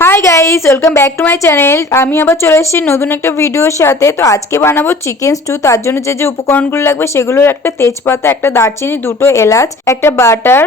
Hi guys welcome back to my channel আমি আবার চলে এসেছি নতুন একটা ভিডিওর সাথে। তো আজকে বানাবো চিকেন স্টু তার জন্য যে যে উপকরণগুলো লাগবে সেগুলোর একটা তেজপাতা, একটা দারচিনি, দুটো এলাচ, একটা বাটার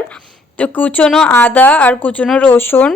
তো কুচনো আদা আর কুচনো রসুন,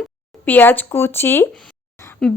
পেঁয়াজ কুচি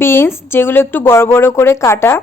বিনস যেগুলো একটু বড় বড় করে কাটা।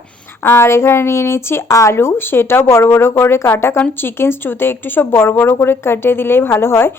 আর এখানে নিয়ে নিয়েছি আলু, সেটাও বড় বড় করে কাটা। কারণ চিকেন স্টুতে একটু সব বড় বড় করে কেটে দিলেই ভালো হয়।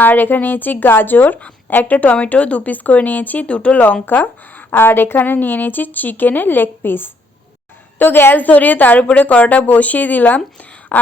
আর এখানে নিয়েছি গাজর একটা টমেটো দু পিস করে নিয়েছি, দুটো লঙ্কা, আর এখানে নিয়ে নিয়েছি চিকেনের লেগ পিস তো গ্যাস ধরিয়ে তার উপরে কড়াটা বসিয়ে দিলাম,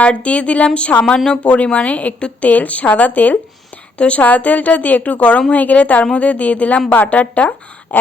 আর দিয়ে দিলাম সামান্য পরিমাণে একটু তেল, সাদা তেল। তো সাদা তেলটা দিয়ে একটু গরম হয়ে গেলে তার মধ্যে দিয়ে দিলাম বাটারটা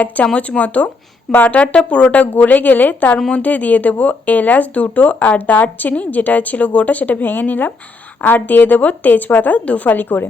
এক চামচ মতো। বাটারটা পুরোটা গলে গেলে তার মধ্যে দিয়ে দেবো এলাচ, দুটো, আর দারচিনি, যেটা ছিল গোটা, সেটা ভেঙে নিলাম। আর দিয়ে দেবো তেজপাতা দুফালি করে।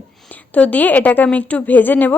তো দিয়ে এটাকে আমি একটু ভেজে নেব।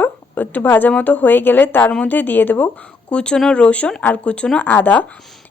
একটু ভাজা মতো হয়ে গেলে তার মধ্যে দিয়ে দেবো কুচনো রসুন আর কুচনো আদা।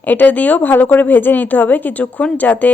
এটা দিয়েও ভালো করে ভেজে নিতে হবে কিছুক্ষণ যাতে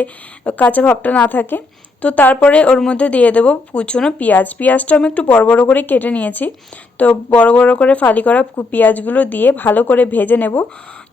কাঁচা ভাবটা না থাকে। তো তারপরে ওর মধ্যে দিয়ে দেবো কুচনো পেঁয়াজ। পেঁয়াজটা আমি একটু বড় বড় করে কেটে নিয়েছি। তো বড় বড় করে ফালি করা পেঁয়াজগুলো দিয়ে ভালো করে ভেজে নেব।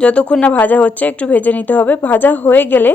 যতক্ষণ না ভাজা হচ্ছে একটু ভেজে নিতে হবে। ভাজা হয়ে গেলে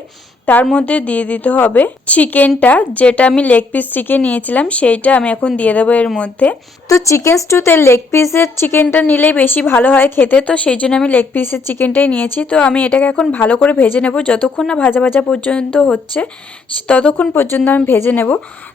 তার মধ্যে দিয়ে দিতে হবে চিকেনটা, যেটা আমি লেগ পিস চিকেন নিয়েছিলাম, সেইটা আমি এখন দিয়ে দেবো এর মধ্যে। তো চিকেন স্টুতে লেগ পিসের চিকেনটা নিলেই বেশি ভালো হয় খেতে, তো সেই জন্য আমি লেগ পিসের চিকেনটাই নিয়েছি। তো আমি এটাকে এখন ভালো করে ভেজে নেব, যতক্ষণ না ভাজা ভাজা পর্যন্ত হচ্ছে, ততক্ষণ পর্যন্ত আমি ভেজে নেব।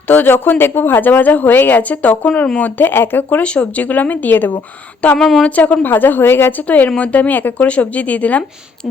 তো যখন দেখব ভাজা ভাজা হয়ে গেছে, তখন ওর মধ্যে এক এক করে সবজিগুলো আমি দিয়ে দেবো। তো আমার মনে হচ্ছে এখন ভাজা হয়ে গেছে, তো এর মধ্যে আমি এক এক করে সবজি দিয়ে দিলাম,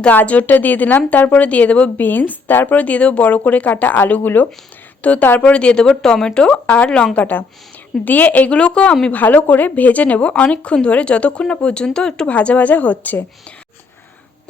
গাজরটা দিয়ে দিলাম, তারপরে দিয়ে দেবো বিনস তারপরে দিয়ে দেবো বড়ো করে কাটা আলুগুলো। তো তারপরে দিয়ে দেবো টমেটো আর লঙ্কাটা। দিয়ে এগুলোকেও আমি ভালো করে ভেজে নেব অনেকক্ষণ ধরে, যতক্ষণ না পর্যন্ত একটু ভাজা ভাজা হচ্ছে।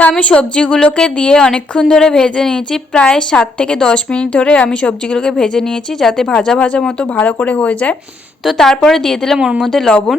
তো আমি সবজিগুলোকে দিয়ে অনেকক্ষণ ধরে ভেজে নিয়েছি। প্রায় সাত থেকে দশ মিনিট ধরে আমি সবজিগুলোকে ভেজে নিয়েছি যাতে ভাজা ভাজা মতো ভালো করে হয়ে যায়। তো তারপরে দিয়ে দিলাম ওর মধ্যে লবণ।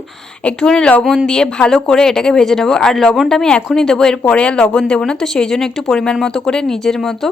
একটুখানি লবণ দিয়ে ভালো করে এটাকে ভেজে নেব। আর লবণটা আমি এখনই দেবো এরপরে আর লবণ দেবো না। তো সেই জন্য একটু পরিমাণ মতো করে নিজের মতো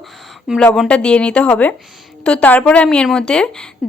লবণটা দিয়ে নিতে হবে। তো তারপরে আমি এর মধ্যে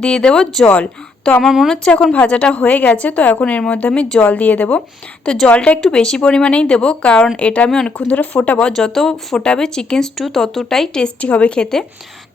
দিয়ে দেবো জল। তো আমার মনে হচ্ছে এখন ভাজাটা হয়ে গেছে, তো এখন এর মধ্যে আমি জল দিয়ে দেবো। তো জলটা একটু বেশি পরিমাণেই দেবো, কারণ এটা আমি অনেকক্ষণ ধরে ফোটাবো। যত ফোটাবে চিকেন স্টু ততটাই টেস্টি হবে খেতে।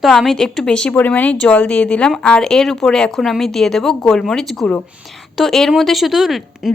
তো আমি একটু বেশি পরিমাণেই জল দিয়ে দিলাম, আর এর উপরে এখন আমি দিয়ে দেবো গোলমরিচ গুঁড়ো। তো এর মধ্যে শুধু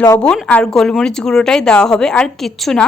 লবণ আর গোলমরিচ গুঁড়োটাই দেওয়া হবে, আর কিচ্ছু না।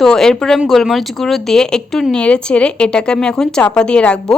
তো এরপরে আমি গোলমরিচ গুঁড়ো দিয়ে একটু নেড়ে ছেড়ে এটাকে আমি এখন চাপা দিয়ে রাখব।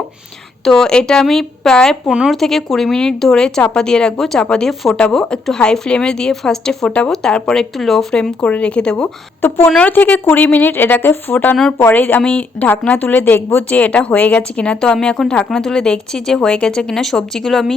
তো এটা আমি প্রায় পনেরো থেকে কুড়ি মিনিট ধরে চাপা দিয়ে রাখব, চাপা দিয়ে ফোটাবো, একটু হাই ফ্লেমে দিয়ে ফার্স্টে ফোটাবো, তারপর একটু লো ফ্লেম করে রেখে দেবো। তো পনেরো থেকে কুড়ি মিনিট এটাকে ফোটানোর পরে আমি ঢাকনা তুলে দেখব যে এটা হয়ে গেছে কিনা। তো আমি এখন ঢাকনা তুলে দেখছি যে হয়ে গেছে কিনা। সবজিগুলো আমি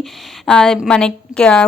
মানে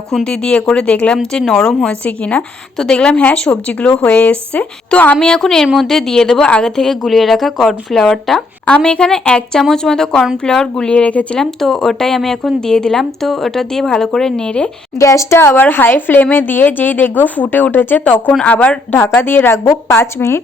খুন্তি দিয়ে করে দেখলাম যে নরম হয়েছে কিনা। তো দেখলাম হ্যাঁ সবজিগুলো হয়ে এসছে। তো আমি এখন এর মধ্যে দিয়ে দেবো আগে থেকে গুলিয়ে রাখা কর্নফ্লাওয়ারটা আমি এখানে এক চামচ মতো কর্নফ্লাওয়ার গুলিয়ে রেখেছিলাম, তো ওটাই আমি এখন দিয়ে দিলাম। তো ওটা দিয়ে ভালো করে নেড়ে গ্যাসটা আবার হাই ফ্লেমে দিয়ে যেই দেখব ফুটে উঠেছে, তখন আবার ঢাকা দিয়ে রাখব পাঁচ মিনিট।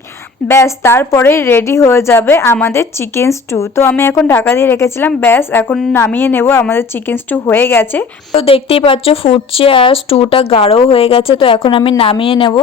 ব্যাস তারপরে রেডি হয়ে যাবে আমাদের চিকেন স্টু তো আমি এখন ঢাকা দিয়ে রেখেছিলাম, ব্যাস, এখন নামিয়ে নেব, আমাদের চিকেন স্টু হয়ে গেছে। তো দেখতেই পাচ্ছ, ফুটছে আর স্টুটা গাঢ় হয়ে গেছে, তো এখন আমি নামিয়ে নেব।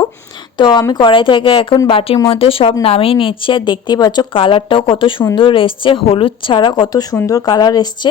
তো আমি কড়াই থেকে এখন বাটির মধ্যে সব নামিয়ে নিচ্ছি, আর দেখতেই পাচ্ছ কালারটাও কত সুন্দর এসছে, হলুদ ছাড়া কত সুন্দর কালার এসছে।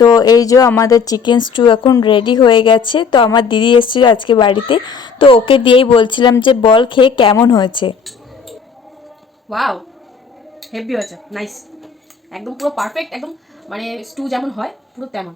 তো এই যে আমাদের চিকেন স্টু এখন রেডি হয়ে গেছে, তো আমার দিদি এসেছিল আজকে বাড়িতে। তো ওকে দিয়েই বলছিলাম যে, বল, খেয়ে কেমন হয়েছে? ওয়াও হেভি হয়েছে। নাইস একদম পুরো পারফেক্ট একদম মানে স্টু যেমন হয়, পুরো তেমন।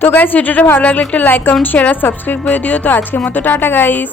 তো গাইস ভিডিওটা ভালো লাগলে একটা লাইক কমেন্ট শেয়ার আর সাবস্ক্রাইব করে দিও। তো আজকের মতো টাটা গাইস